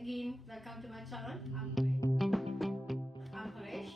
Again, welcome to my channel. I'm Paresh.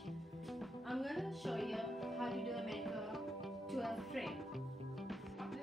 I'm gonna show you how to do a makeup to a frame.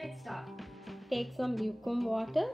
Let's start. Take some lukewarm water,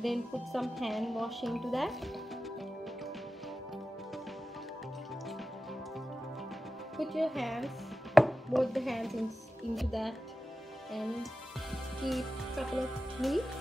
then put some hand wash into that. Put your hands, both the hands in, into that and keep a couple of minutes.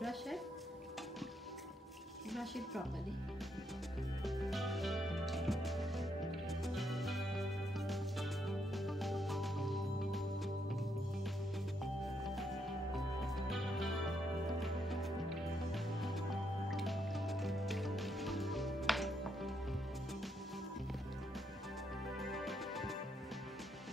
Or it. Brush it properly.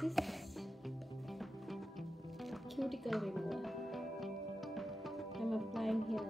This is cuticle remover. I'm applying here.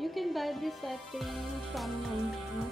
You can buy this I think from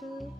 to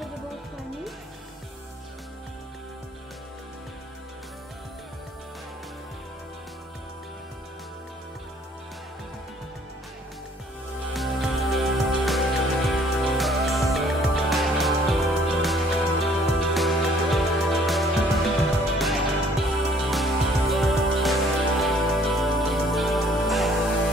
вроде бы уклониться.